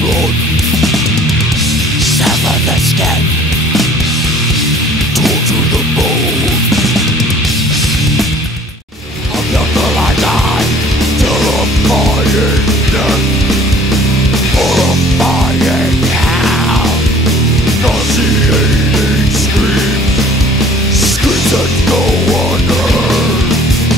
blood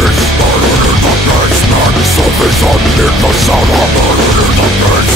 Murder in the basement, something's under the shower Murder in the basement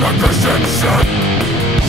the Christian sin.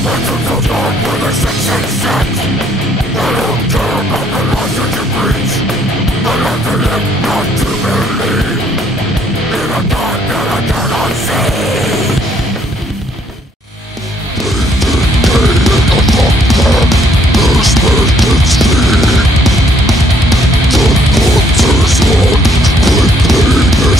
I took the dark with a sense and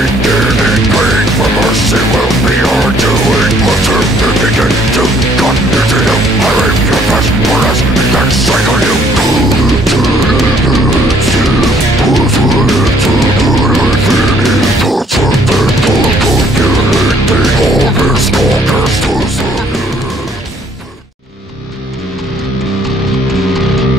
beginning, and it will be our doing. Let them begin.